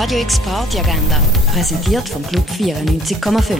Radio X Party Agenda, präsentiert vom Club 94,5.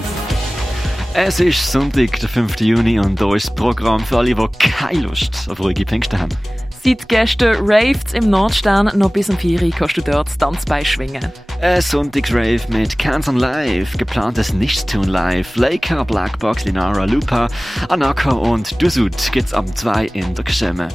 Es ist Sonntag, der 5. Juni, und hier ist das Programm für alle, die keine Lust auf ruhige Pfingsten haben. Seit gestern raves im Nordstern, noch bis um 4 Uhr kannst du dort das Tanzbein schwingen. Ein Sonntagsrave mit Canson Live, geplantes Nichtstun Live, Laker, Blackbox, Linara, Lupa, Anaka und Dusut gibt's am 2 in der Gschemme.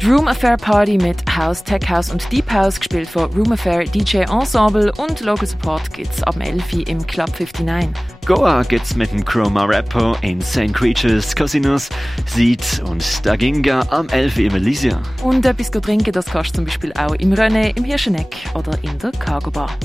Die Room Affair Party mit House, Tech House und Deep House, gespielt von Room Affair DJ Ensemble und Local Support gibt's ab 11 Uhr im Club 59. Goa gibt's mit dem Chroma Rapper, Insane Creatures, Casinos, Seed und Daginga am 11 Uhr im Elysia. Und etwas trinken, das kannst du zum Beispiel auch im René, im Hirscheneck oder in der Cargo Bar.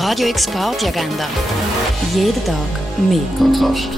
Radio X Party Agenda. Jeden Tag mehr. Kontrast.